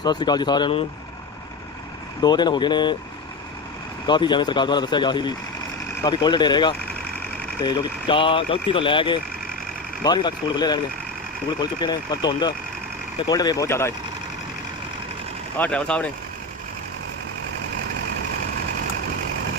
ਸਤਿ ਸ੍ਰੀ ਅਕਾਲ ਜੀ ਸਾਰਿਆਂ ਨੂੰ। ਦੋ ਦਿਨ ਹੋ ਗਏ ਨੇ। ਕਾਫੀ ਜਿਵੇਂ ਸਰਕਾਰ ਦੁਆਰਾ ਦੱਸਿਆ ਗਿਆ ਸੀ ਵੀ ਕਾਫੀ ਕੋਲਡ ਡੇ ਰਹੇਗਾ। ਤੇ ਜੋ ਕਿ ਚਾ ਚੌਥੀ ਤੋਂ ਲੈ ਕੇ ਬਾਰਵੀਂ ਤੱਕ ਸਕੂਲ ਖੁੱਲੇ ਰਹਿਣਗੇ। ਸਕੂਲ ਖੁੱਲ ਚੁੱਕੇ ਨੇ ਪਰ ਧੁੰਦ ਤੇ ਕੋਲਡ ਵੇ ਬਹੁਤ ਜ਼ਿਆਦਾ ਹੈ। ਆਹ ਡਰਾਈਵਰ ਸਾਹਿਬ ਨੇ।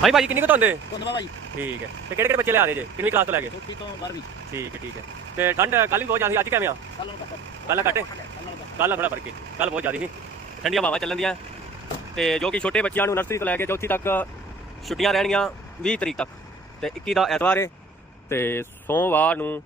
ਭਾਈ ਭਾਈ ਕਿੰਨੀ ਕੁ ਧੁੰਦ ਹੈ? ਧੰਨਵਾਦ ਭਾਈ ਠੀਕ ਹੈ। ਤੇ ਕਿਹੜੇ ਕਿਹੜੇ ਬੱਚੇ ਲਿਆ ਦੇ ਜੇ? ਕਿੰਨੀ ਕਲਾਸ ਤੋਂ ਲੈ ਕੇ? ਛੁੱਟੀ ਤੋਂ 12ਵੀਂ ਠੀਕ ਹੈ ਠੀਕ ਹੈ। ਤੇ ਠੰਡ ਕੱਲ ਵੀ ਬਹੁਤ ਜ਼ਿਆਦਾ ਸੀ ਅੱਜ ਕਿਵੇਂ ਆ? ਕੱਲ ਨੂੰ ਕੱਟ ਕੱਲ ਕੱਟ ਕੱਲ ਥੋੜਾ ਫ਼ਰਕ ਹੈ ਕੱਲ ਬਹੁਤ ਜ਼ਿਆਦਾ ਸੀ। ਠੰਡੀਆਂ ਹਵਾਵਾਂ ਚੱਲਣ ਦੀਆਂ ਤੇ ਜੋ ਕਿ ਛੋਟੇ ਬੱਚਿਆਂ ਨੂੰ ਨਰਸਰੀ ਤੋਂ ਲੈ ਕੇ ਚੌਥੀ ਤੱਕ ਛੁੱਟੀਆਂ ਰਹਿਣਗੀਆਂ 20 ਤਰੀਕ ਤੱਕ ਤੇ 21 ਦਾ ਐਤਵਾਰ ਹੈ ਤੇ ਸੋਮਵਾਰ ਨੂੰ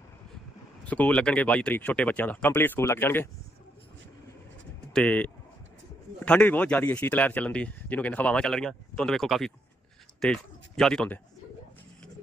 ਸਕੂਲ ਲੱਗਣਗੇ 22 ਤਰੀਕ ਛੋਟੇ ਬੱਚਿਆਂ ਦਾ ਕੰਪਲੀਟ ਸਕੂਲ ਲੱਗ ਜਾਣਗੇ। ਤੇ ਠੰਡ ਵੀ ਬਹੁਤ ਜ਼ਿਆਦੀ ਹੈ ਸ਼ੀਤ ਲਹਿਰ ਚੱਲਣ ਦੀ, ਜਿਹਨੂੰ ਕਹਿੰਦੇ ਹਵਾਵਾਂ ਚੱਲ ਰਹੀਆਂ, ਧੁੰਦ ਵੇਖੋ ਕਾਫੀ ਤੇ ਜ਼ਿਆਦੀ ਧੁੰਦ ਹੈ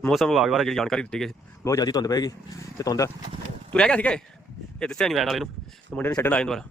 ਮੌਸਮ ਵਿਭਾਗ ਦੁਆਰਾ ਜਿਹੜੀ ਜਾਣਕਾਰੀ ਦਿੱਤੀ ਗਈ, ਬਹੁਤ ਜ਼ਿਆਦੀ ਧੁੰਦ ਪਏਗੀ ਤੇ ਧੁੰਦ। ਤੂੰ ਰਹਿ ਗਿਆ ਸੀਗਾ ਇਹ? ਇਹ ਦੱਸਿਆ ਨਹੀਂ ਵੈਨ ਵਾਲੇ ਨੂੰ ਤੇ ਮੁੰਡੇ ਨੂੰ ਛੱਡਣ ਆਏ ਨੇ ਦੁਬਾਰਾ